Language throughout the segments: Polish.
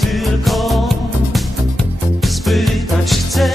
tylko spytać chcę,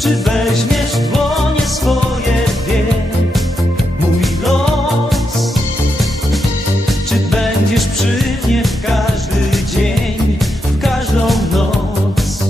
czy weźmiesz w dłonie swoje dwie mój los, czy będziesz przy mnie w każdy dzień, w każdą noc.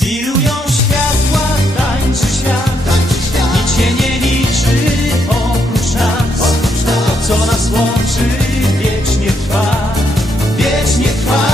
Wirują światła, tańczy świat, nic się nie liczy oprócz nas, to co nas łączy wiecznie trwa, wiecznie trwa.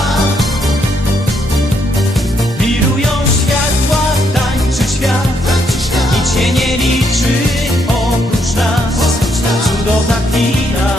Wirują światła, tańczy świat, nic się nie liczy oprócz nas. Cudowna chwila,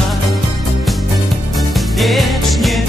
wiecznie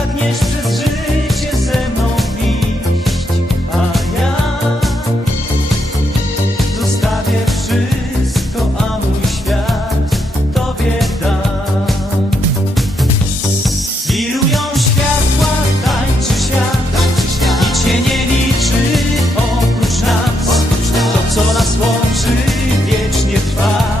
wiecznie trwa,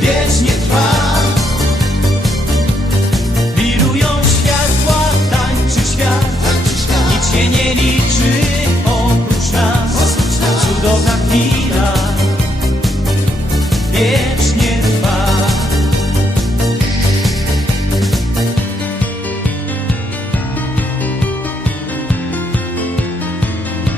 wiecznie trwa. Wirują światła, tańczy świat, nic się nie liczy oprócz nas. Cudowna chwila, wiecznie